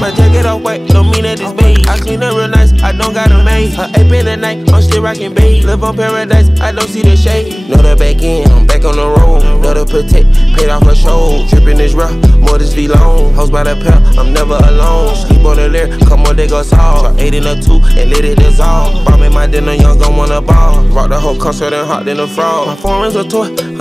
My jacket off white, don't mean that it's beige. I clean up real nice, I don't got a maid. Her ape in the night, I'm still rocking beige. Live on paradise, I don't see the shade. Know the back end, I'm back on the road. Know the protect, paid off her show. Dripping this rough, more this V long. Hoes by the pair, I'm never alone. Sleep on the lair, come on, they go soft. Eight in a two, and let it dissolve. Bombing my dinner, young gon' wanna ball. Rock the whole concert and hot than a frog. My foreign's a toy, I'm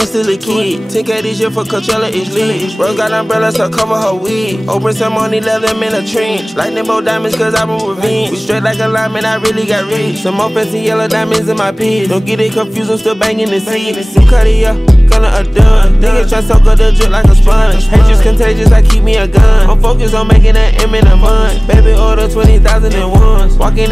still a kid. 10K this year for Coachella, it's lit. Rose got umbrellas to cover her wig. Open some money, let them in a trench. Lightning bolt diamonds, cause I want revenge. We straight like a lineman, I really got rich. Some offensive yellow diamonds in my pit. Don't get it confused, I'm still banging the seat. New Cartier, gonna a done. Niggas try soak up the drip like a sponge. Hatred's contagious, I keep me a gun. I'm focused on making that M in a month. Baby, order 20,000 at once. Walking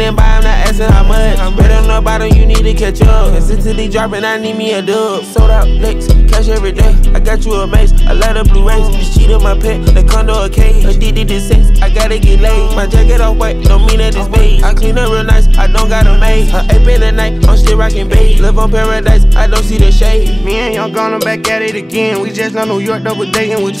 in by, I'm not asking how much. Bet on the bottom, you need to catch up. Consistently dropping, I need me a dub. Sold out licks, cash every day. I got you a mace, a lot of blue rays. This cheat on my pet, the condo a cage. Addicted to sex, I gotta get laid. My jacket off white, don't mean that it's beige. I clean up real nice, I don't got a maid. Her ape in the night, I'm still rocking beige. Live on paradise, I don't see the shade. Me and Young gonna back at it again. We just left New York, double dating with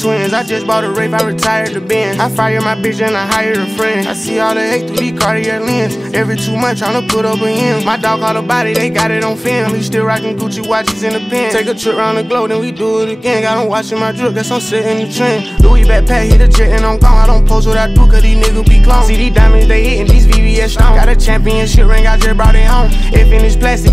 twins. I just bought a Wraith, I retired the Benz. I fire my bitch and I hired a friend. I see all the hate through these Cartier lens. Every two months, tryna put up end. My dog caught a body, they got it on film. He still rocking Gucci watches in the pen. Take a trip around the globe, then we do it again. Got him watching my drip, guess I'm setting the trend. Louis backpack, hit a jet and I'm gone. I don't post what I do, cause these niggas be clones. See these diamonds, they hitting these VVS stones. Got a championship ring, I just brought it home. If in this plastic,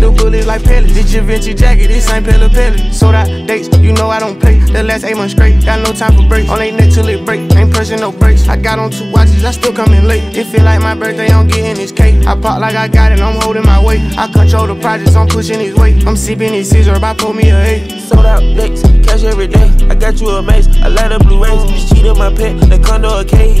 the bullets like pellets. This Givenchy jacket, this ain't Pelle Pelle. Sold out dates, you know I don't play. The last eight months straight, got no time for breaks. On they neck till it break, ain't pressing no brakes. I got on two watches, I still coming late. It feel like my birthday, I'm getting this cake. I pop like I got it, I'm holding my weight. I control the projects, I'm pushing his weight. I'm sipping his scissor, about pull me a eight. Sold out licks, cash every day. I got you a mace, a lot of blue rays. This cheat on my pet, the condo a cage.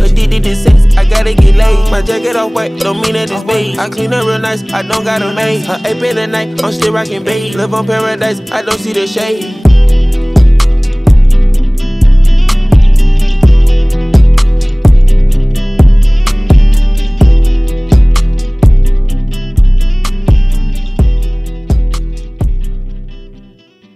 Addicted to sex, I gotta get laid. My jacket off white, don't mean that it's oh, beige. I clean up real nice, I don't got a maid. Her ape in the night, I'm still rocking beige. Live on paradise, I don't see the shade.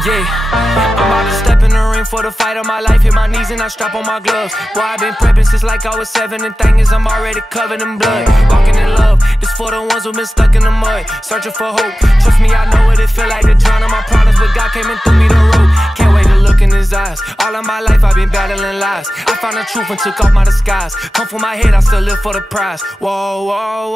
Yeah, I'm about to step in the ring for the fight of my life. Hit my knees and I strap on my gloves. Boy, I've been prepping since like I was seven. And thing is, I'm already covered in blood. Walking in love, this for the ones who been stuck in the mud. Searching for hope. Trust me, I know what it feel like to drown in my problems. But God came and threw me the rope. Can't wait look in his eyes. All of my life, I've been battling lies. I found the truth and took off my disguise. Come for my head, I still live for the prize. Whoa, whoa,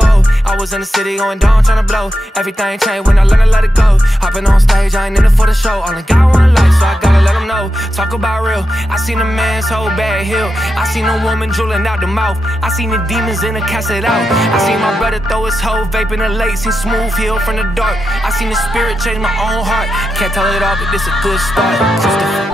whoa. I was in the city going down, trying to blow. Everything changed when I learned to let it go. Hopping on stage, I ain't in it for the show. Only got one life, so I gotta let them know. Talk about real. I seen a man's whole bad hill. I seen a woman drooling out the mouth. I seen the demons in the cast it out. I seen my brother throw his whole vape in the lake. Seen smooth heal from the dark. I seen the spirit change my own heart. Can't tell it all, but this a good start. Christopher.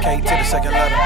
K to the second letter.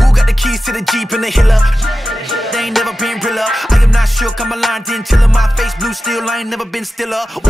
Who got the keys to the Jeep and the Hiller? They ain't never been realer. I am not shook, I'm aligned, didn't chill My face blue still, I ain't never been stiller. Ooh,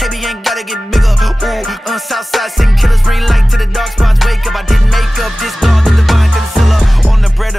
KB ain't gotta get bigger. Ooh, on Southside, sing killers, bring light to the dark spots. Wake up, I didn't make up this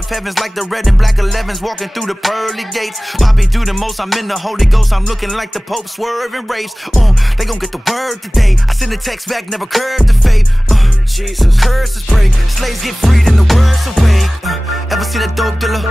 On the bread of heavens, like the red and black 11s, walking through the pearly gates. Poppy do the most, I'm in the Holy Ghost, I'm looking like the Pope swerving race. Uh, they gon' get the word today. I send a text back, never curved the fate. Uh, Jesus, curses break, slaves get freed and the words awake. Uh, ever see that dope dealer?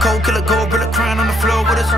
Cold killer, gorilla crying on the floor with us.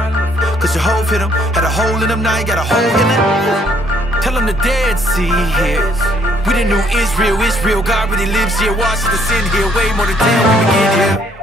Cause your hoe hit him, had a hole in him, now you got a hole in it. Tell him the dead see here. We the new Israel, Israel, God really lives here. Watch the sin here, way more than ten. We get here.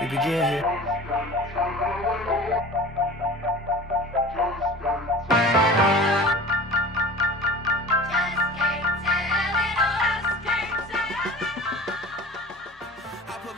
We begin here. I put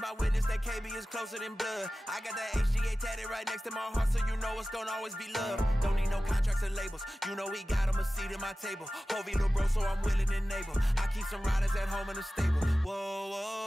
my witness that KB is closer than blood. I got that HGA tatted right next to my heart, so you know it's gonna always be love. Don't need no contracts or labels. You know we got him a seat at my table. Hovey, little bro, so I'm willing and able. I keep some riders at home in the stable. Whoa, whoa.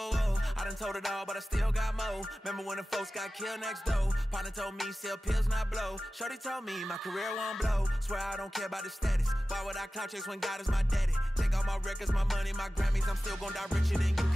I done told it all, but I still got more. Remember when the folks got killed next door? Partner told me sell pills, not blow. Shorty told me my career won't blow. Swear I don't care about the status. Why would I cloud chase when God is my daddy? Take all my records, my money, my Grammys. I'm still gon' die richer than you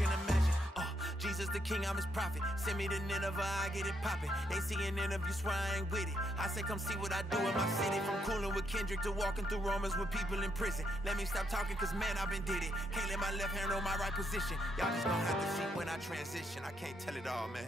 Jesus the King, I'm his prophet. Send me to Nineveh, I get it poppin'. They see an interview, swear I ain't with it. I say, come see what I do in my city. From cooling with Kendrick to walking through Romans with people in prison. Let me stop talking, cause man, I've been did it. Can't let my left hand on my right position. Y'all just gonna have to see when I transition. I can't tell it all, man.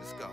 Let's go.